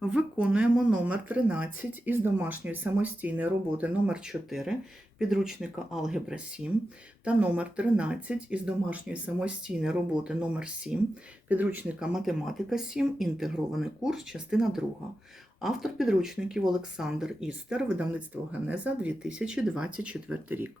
Виконуємо номер 13 із домашньої самостійної роботи номер 4 підручника Алгебра 7 та номер 13 із домашньої самостійної роботи номер 7 підручника Математика 7, інтегрований курс, частина 2. Автор підручників Олександр Істер, видавництво Генеза 2024 рік.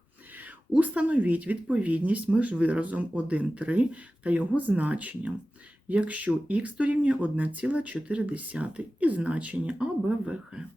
Установіть відповідність між виразом 1,3 та його значенням якщо х дорівнює 1,4 і значення А, Б, В, Г.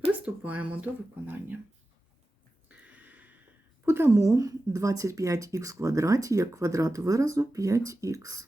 Приступаємо до виконання. Подамо 25х квадраті як квадрат виразу 5х.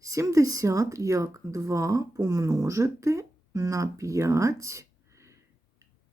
70 як 2 помножити на 5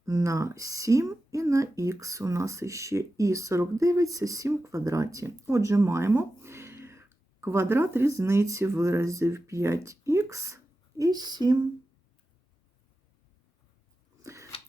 на 7 і на х у нас ще і 49 це 7 в квадраті. Отже, маємо квадрат різниці виразів 5х і 7.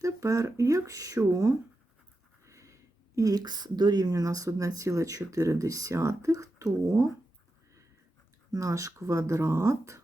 Тепер, якщо х дорівнює нас 1,4, то наш квадрат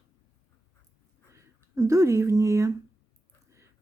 дорівнює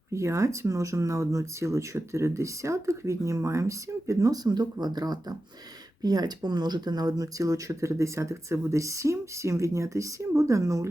5 множимо на 1,4, віднімаємо 7, підносимо до квадрата. 5 помножити на 1,4 це буде 7, 7 відняти 7 буде 0.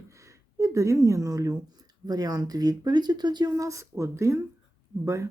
І дорівнює 0. Варіант відповіді тоді у нас 1Б.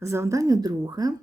Завдання друге.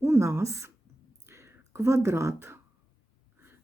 У нас квадрат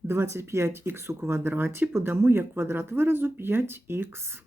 25х у квадраті подамо як квадрат виразу 5х.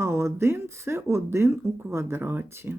А 1 це 1 у квадраті.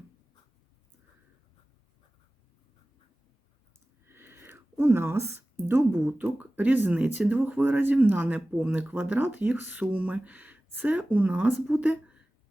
У нас добуток різниці двох виразів на неповний квадрат їх суми. Це у нас буде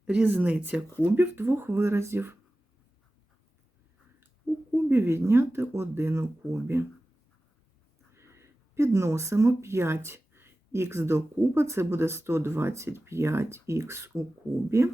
різниця кубів двох виразів. У кубі відняти 1 у кубі. Підносимо 5 х до куба, це буде 125х у кубі.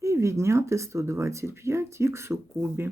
І відняти 125х у кубі.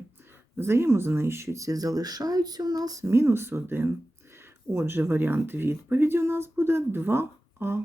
Взаємознищуються, залишаються у нас мінус 1. Отже, варіант відповіді у нас буде 2а.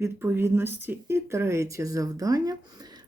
Відповідності. І третє завдання.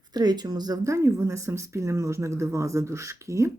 В третьому завданні винесемо спільний множник 2 за дужки.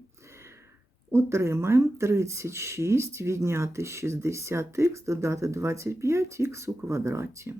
Отримаємо 36 відняти 60х, додати 25х у квадраті.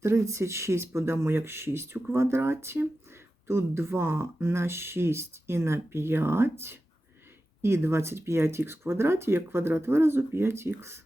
36 подамо як 6 у квадраті. Тут 2 на 6 і на 5. І 25х в квадраті як квадрат виразу 5х.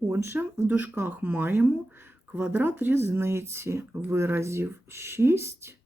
Отже, в дужках маємо квадрат різниці виразів 6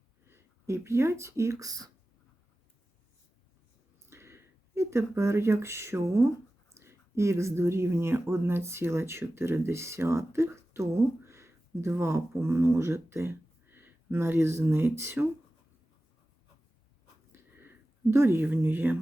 і 5х. Тепер, якщо х дорівнює 1,4, то 2 помножити на різницю дорівнює.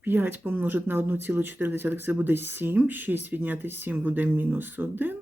5 помножити на 1,4 це буде 7, 6 відняти 7 буде мінус 1.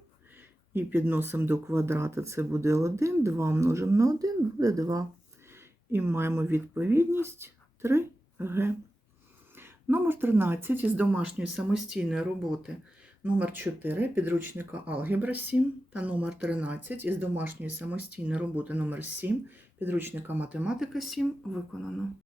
І підносимо до квадрата це буде 1, 2 множимо на 1 буде 2. І маємо відповідність 3Г. Номер 13 із домашньої самостійної роботи номер 4 підручника Алгебра 7 та номер 13 із домашньої самостійної роботи номер 7 підручника Математика 7 виконано.